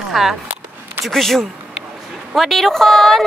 นะคะจุกจุงสวัสดีทุกคน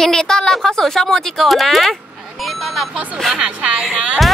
ยินดีต้อนรับเข้าสู่ช่องโมจิโกะนะอันนี้ต้อนรับเข้าสู่มหาชัยนะเอ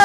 อ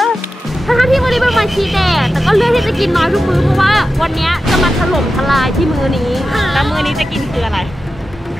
ทั้งๆที่วันนี้เป็นวันชีแดดแต่ก็เลือกที่จะกินน้อยทุกมื้อเพราะว่าวันนี้จะมาถล่มทลายที่มื้อนี้ แล้วมือนี้จะกินคืออะไร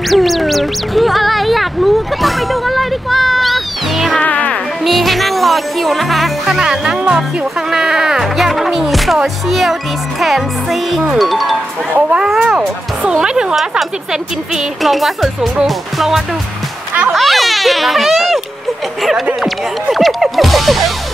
คือคืออะไรอยากรู้ก็ต้องไปดูกันเลยดีกว่า นี่ค่ะ มีให้นั่งรอคิวนะคะ ขนาดนั่งรอคิวข้างหน้า ยังมี social distancing โอ้ว้าว สูงไม่ถึง 130 เซนกินฟรี ลองวัดส่วนสูงดู ลองวัดดู เอากินฟรี แล้วเดินอย่างเงี้ย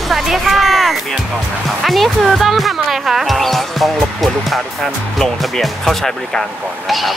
สวัสดีค่ะทะเบียนก่อนนะครับอันนี้คือต้องทำอะไรคะ อ่าต้องรบกวนลูกค้าทุกท่านลงทะเบียนเข้าใช้บริการก่อนนะครับ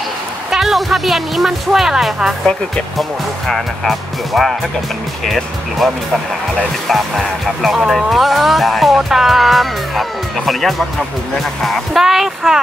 การลงทะเบียนนี้มันช่วยอะไรคะ ก็คือเก็บข้อมูลลูกค้านะครับหรือว่าถ้าเกิดมันมีเคส หรือว่ามีปัญหาอะไรติดตามมาครับ เราก็ได้ติดตามได้โทรตาม ครับผมเดี๋ยวขออนุญาตวัดอุณหภูมิด้วยนะครับ ได้ค่ะ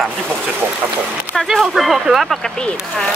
36.6 ครับผม 36.6 ถือว่าปกตินะคะ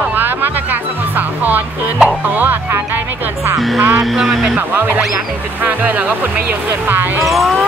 บอกว่ามาตรการสมุทรสาครคือหนึ่งโต๊ะอะทานได้ไม่เกินสามท่านเพื่อมันเป็นแบบว่าเว้นระยะ1.5 ด้วย แล้วก็คนไม่เยอะเกินไป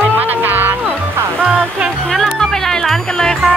เป็นมาตรการค่ะโอเคงั้นเราเข้าไปรายร้านกันเลยค่ะ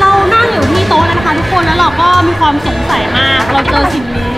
เรานั่งอยู่ที่โต๊ะแล้วนะคะทุกคนแล้วเราก็มีความสงสัยมาก เราเจอสิ่งนี้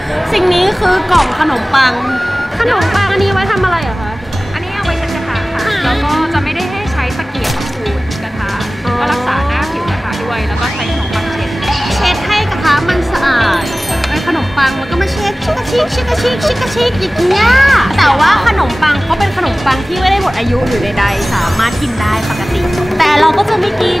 สิ่งนี้คือกล่องขนมปังข นมปังอันนี้ไว้ทำอะไรเหรอคะ อันนี้เอาไว้เช็ดกระทะค่ะอ่าแล้วก็จะไม่ได้ให้ใช้ตะเกียบขูดกระทะอ๋อก็รักษาหน้าผิวกระทะด้วย แล้วก็ใช้ขนมปังเช็ด เช็ดให้กระทะมันสะอาดไอ้ขนมปังมันก็มาเช็ดชิกะชิกชิกะชิกชิกะชิกอย่างเงี้ยแต่ว่าขนมปังก็เป็นขนมปังที่ไม่ได้หมดอายุหรือใดๆ สามารถกินได้ปกติ แต่เราก็จะไม่กิน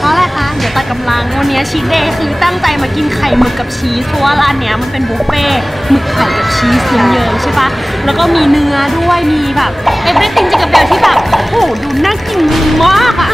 เพราะอะไรคะ เดี๋ยวตัดกำลังวันนี้ cheese day คือตั้งใจมากินไข่หมึกกับชีสเพราะว่าร้านเนี้ยมันเป็นบุฟเฟ่ต์หมึกไข่กับชีสเยิ้มๆใช่ปะแล้วก็มีเนื้อด้วยมีแบบ everything jingle bell ที่แบบโอ้โหดูน่ากินมากอะ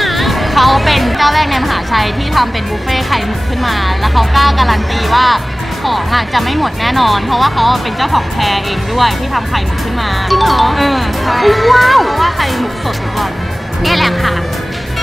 เขาเป็นเจ้าแรกในมหาชัยที่ทำเป็นบุฟเฟ่ต์ไข่หมึกขึ้นมา แล้วเขากล้าการันตีว่าของอะจะไม่หมดแน่นอน เพราะว่าเขาเป็นเจ้าของแพเองด้วยที่ทำไข่หมึกขึ้นมาจริงเหรอเออใช่ว้าวเพราะว่าไข่หมึกสดทุกวันเนี่ยแหละค่ะ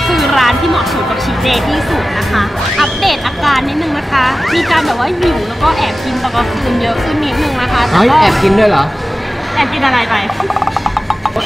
คือร้านที่เหมาะสมกับชีสเดย์ที่สุดนะคะ อัปเดตอาการนิดนึงนะคะ มีการแบบว่าหิวแล้วก็แอบกินตอนกลางคืนเยอะขึ้นนิดนึงนะคะเฮ้ยก็แอบกินด้วยเหรอแอบกินอะไรไป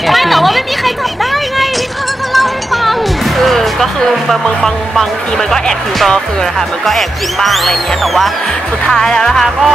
แอบไม่กินแต่ว่าไม่มีใครจับได้ไงที่เขาก็เล่าให้ฟังเออก็คือบางบางบางบางทีมันก็แอบกินตอนกลางคืนนะคะมันก็แอบกินบ้างอะไรเงี้ยแต่ว่าสุดท้ายแล้วนะคะก็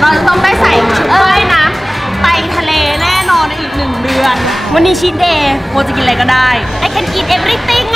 เราจะต้องได้ใส่ชุดว่ายน้ำไปทะเลแน่นอนในอีกหนึ่งเดือน วันนี้ชีทเดย์โมจะกินอะไรก็ได้ I can eat everything ไง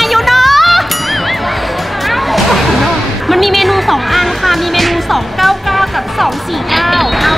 มันมีเมนู 2 อันค่ะ มีเมนู 299 กับ 249 เอา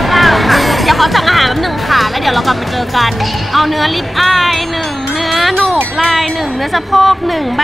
299 ค่ะ เดี๋ยวขอสั่งอาหารแป๊บหนึ่งค่ะ แล้วเดี๋ยวเรากลับมาเจอกัน เอาเนื้อลิปอายหนึ่งเนื้อโหนกลายหนึ่งเนื้อสะโพกหนึ่งใบ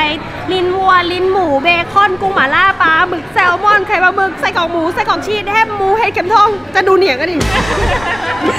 ลิ้นวัว ลิ้นหมู เบคอน กุ้งหม่าล่าปลาหมึกแซลมอนไข่ปลาหมึกไส้กรอกหมูไส้กรอกชีสแฮมหมูเห็ดเข็มทอง จะดูเหนียงกันดิ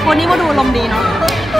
วันนี้มาดูลมณ์ดีเนาะ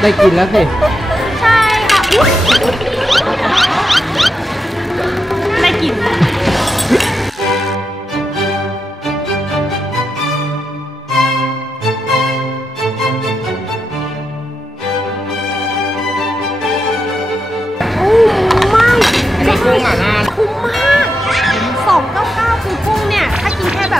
ได้กินแล้วสิ ใช่ค่ะ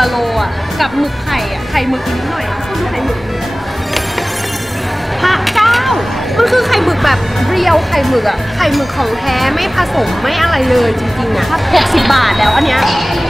ละโลอะกับหมึกไข่อะไข่หมึกนิดหน่อยอะคุณดูไข่หมึกดิพระเจ้า มันคือไข่หมึกแบบเรียวไข่หมึกอะไข่หมึกของแท้ไม่ผสมไม่อะไรเลยจริงๆอะ60บาทแล้วอันเนี้ย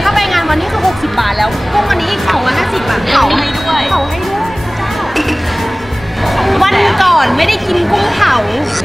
ถ้าไปงานวันนี้คือ60บาทแล้วกุ้งอันนี้อีก250บาทเผาให้ด้วยเผาให้ด้วยพระเจ้า วันก่อนไม่ได้กินกุ้งเผา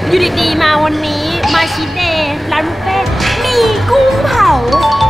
อยู่ดีๆมาวันนี้มาชีสเดย์ร้านบุฟเฟ่ต์มีกุ้งเผา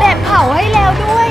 แบบเผาให้แล้วด้วยใ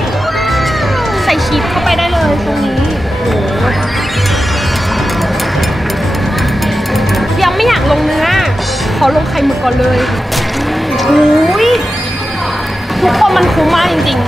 ส่ชีสเข้าไปได้เลยตรงนี้โอ้โหยังไม่อยากลงเนื้อ ขอลงไข่หมึกก่อนเลยอุ้ยทุกคนมันคุ้มมากจริง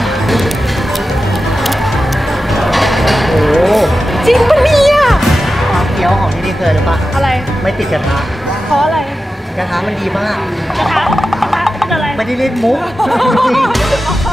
โอ้ๆจริงปะเนี่ยความเคี้ยวของที่นี่เคยหรือปะอะไร ไม่ติดกระทะเพราะอะไร กระทะมันดีมาก กระทะกระทะเป็นอะไร ไม่ได้เล่นมุกจริง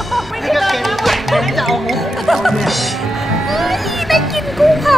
เค็มนะเค็มจะเอามุกเนี่ยได้กินกุ้งเผา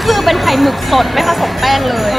นนี้คือเป็นไข่หมึกสดไม่ผสมแป้งเลย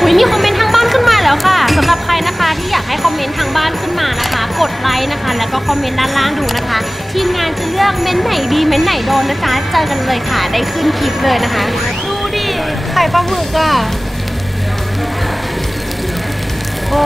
อุ้ยมีคอมเมนต์ทางบ้านขึ้นมาแล้วค่ะสำหรับใครนะคะที่อยากให้คอมเมนต์ทางบ้านขึ้นมานะคะ กดไลค์นะคะ แล้วก็คอมเมนต์ด้านล่างดูนะคะ ทีมงานจะเลือกเม้นต์ไหนดีเม้นต์ไหนโดนนะจ๊ะเจอกันเลยค่ะ ได้ขึ้นคลิปเลยนะคะ ดูดิไข่ปลาหมึกอะโอ้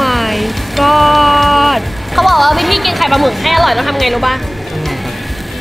my god เขาบอกว่าวิธีกินไข่ปลาหมึกให้อร่อยต้องทำไงรู้ป่ะ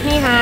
นี่ฮะ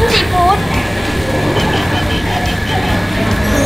จิ้มซีฟู้ดอื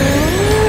ม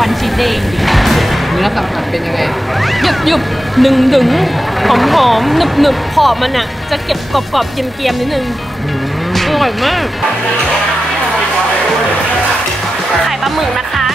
วันชีสเดย์จริงเนื้อสัมผัสเป็นยังไงหยุบหยุบหนึ่งดึงหอมหอมหนึบหนึบขอบมันอะจะเก็บกรอบกรอบๆเกียมเกียมๆนิดนึง อร่อยมากไข่ปลาหมึกนะคะ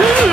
อืม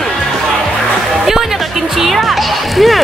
ยืดอย่างกับกินชีสอะเนี่ย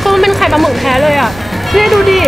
คือมันเป็นไข่ปลาหมึกแท้เลยอะเนี่ยดูดิ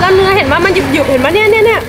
แล้วเนื้อเห็นว่ามันหยุบหยุบๆเห็นไหมเนี่ยเนี่ยเนี่ย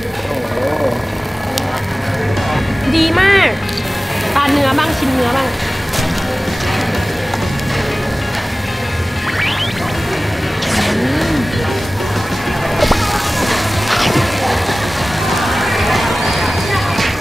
ดีมากตาเนื้อบ้างชิมเนื้อบ้าง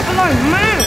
อร่อยมาก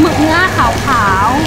หมึกเนื้อขาวขาวๆ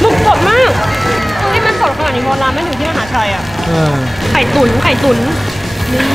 หมึกสดมากเฮ้ยมันสดขนาดนี้โบราณไม่ถึงที่มหาชัยอะเออไข่ตุ๋นไข่ตุ๋นนี่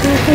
โอ้โห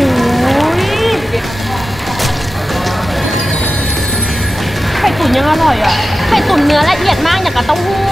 ตุ๋นยังอร่อยอะ ไข่ตุ๋นเนื้อละเอียดมากอย่างกับเต้าหู้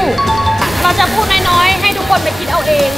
เราจะพูดน้อยๆ ให้ทุกคนไปคิดเอาเอง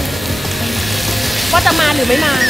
ว่าจะมาหรือไม่มาๆ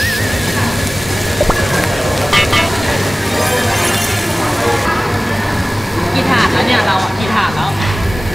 กี่ถาดแล้วเนี่ยเราอะกี่ถาดแล้ว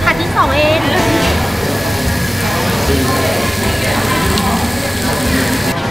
ถาดที่สองเอง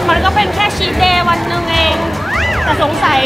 มันก็เป็นแค่ชีทเดย์วันหนึ่งเอง แต่สงสัย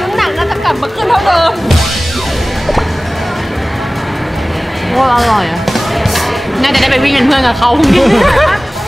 น้ำหนักน่าจะกลับมาขึ้นเท่าเดิม ว่าอร่อยอะ น่าจะได้ไปวิ่งเป็นเพื่อนกับเขาพรุ่งนี้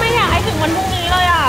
ไม่อยากให้ถึงวันพรุ่งนี้เลยอะ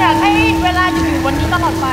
อยากให้เวลาอยู่อยู่วันนี้ตลอดไป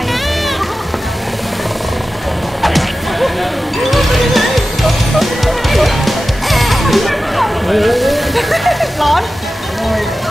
ร้อน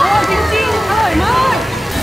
อร่อยจริงๆ อร่อยมาก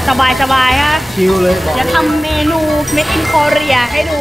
สบายสบายๆฮะชิลเลยบอกจะทำเมนู Made in Korea ให้ดู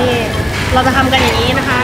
นี่ เราจะทำกันอย่างนี้นะคะ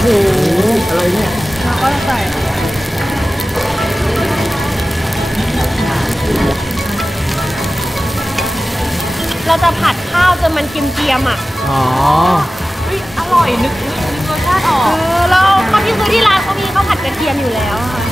โอ้โหอะไรเนี่ย เราก็จะใส่เราจะผัดข้าวจนมันเกรียมๆอะอ๋อ เฮ้ยอร่อยนึกนึกนึกรสชาติออเอก อเราเขาที่ซื้อที่ร้านเขามีข้าวผัดกระเทียมอยู่แล้วอะค่ะ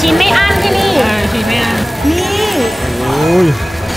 ชิ้นไม่อั้นที่นี่ เออชีสไม่อั้นนี่ โอ้ย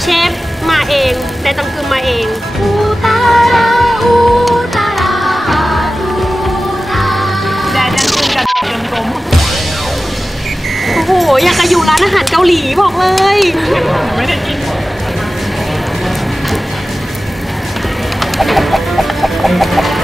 เชฟมาเองในตังคือมาเองอู ร้านอาหารเกาหลีบอกเลย ไม่ได้กิน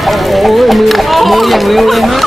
โอ้ยมือมืออย่างเร็วเลยฮะ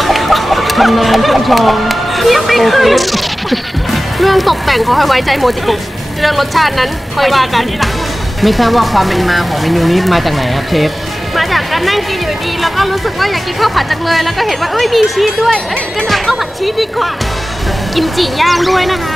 ชำนาญช่างชองเทียบไม่ขึ้นเรื่องตกแต่งเขาให้ไว้ใจโมจิกุเรื่องรสชาตินั้นค่อยว่ากันไม่ทราบว่าความเป็นมาของเมนูนี้มาจากไหนครับเชฟมาจากการนั่งกินอยู่ดีแล้วก็รู้สึกว่าอยากกินข้าวผัดจังเลย แล้วก็เห็นว่าเอ้ยมีชีสด้วยเอ้ยก็ทำข้าวผัดชีสดีกว่า กิมจิย่างด้วยนะคะ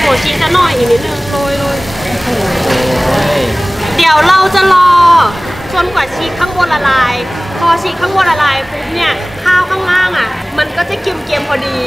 โหชีสจะหน่อยอีกนิดนึงโรยโรยเดี๋ยวเราจะรอจนกว่าชีสข้างบนละลาย พอชีสข้างบนละลายปุ๊บเนี่ยข้าวข้างล่างอะ มันก็จะเกรียมๆพอดี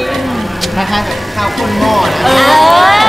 คล้ายๆกับข้าวข้นหม้อนะ เอ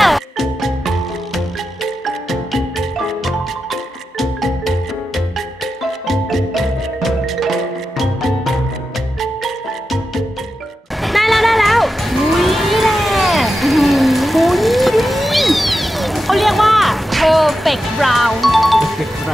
อ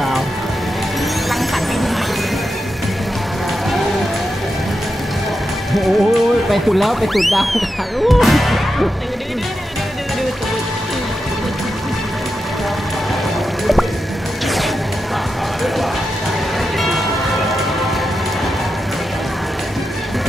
ล่ารังสรรค์ไปถึงนโอ้ยไปสุดแล้วไปสุดดาวกัน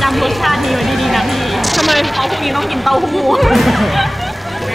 จำรสชาตินี้ไว้ดีนะพี่ทำไมเขาะพรุ่ทีต้องกินเต้าหู้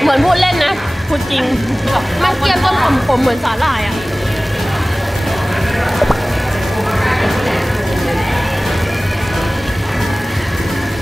เหมือนพูดเล่นนะพูดจริงมันเกลียมจนผมผมเหมือนสาหร่ายอะ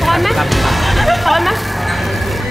ร้อนไหมร้อนไหม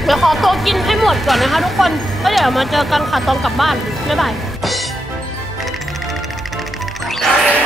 เดี๋ยวขอตัวกินให้หมดก่อนนะคะทุกคน ก็เดี๋ยวมาเจอกันค่ะตอนกลับบ้าน บ๊ายบาย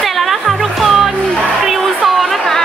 เสร็จแล้วนะคะทุกคนกริวโซนะคะ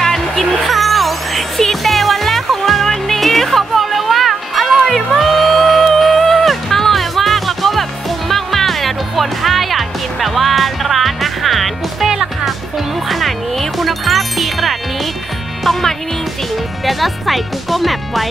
การกินข้าว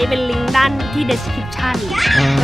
เป็นลิงก์ด้านที่ description อ่าเอ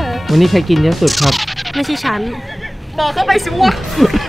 อวันนี้ใครกินเยอะสุดครับ ไม่ใช่ฉัน บอกเข้าไปสิวะ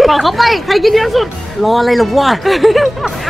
บอกเขาไปใครกินเยอะสุด รออะไรหรอวะ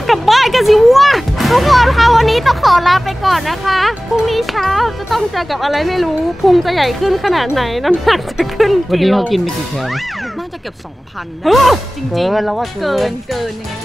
กลับบ้านกันสิวะ ทุกคนคะวันนี้ต้องขอลาไปก่อนนะคะ พรุ่งนี้เช้าจะต้องเจอกับอะไรไม่รู้ พุงจะใหญ่ขึ้นขนาดไหน น้ำหนักจะขึ้นวันนี้โลเขากินไปกี่แคลนะน่าจะเกือบ2,000ได้เฮ้ยจริงเกินแล้วว่าๆเกิเกินนเกินยังไง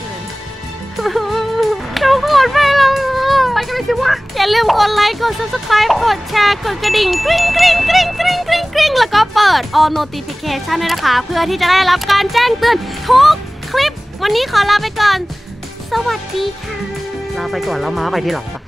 ก็เกินทุกคนไปแล้วไป กันเลยสิวะ อย่าลืมกดไลค์ กด subscribe กดแชร์ กดกระดิ่งกริ๊งกริ๊งกริ๊งกริ๊งกริ๊งกริ๊งแล้วก็เปิด all notification ด้วยนะคะ เพื่อที่จะได้รับการแจ้งเตือนทุกคลิป วันนี้ขอลาไปก่อน สวัสดีค่ะ ลาไปก่อนแล้วม้าไปที่หลังปะ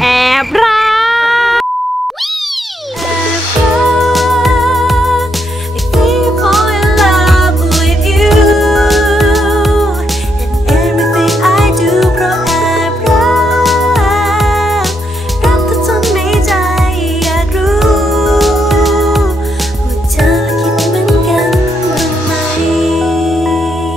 แอบรั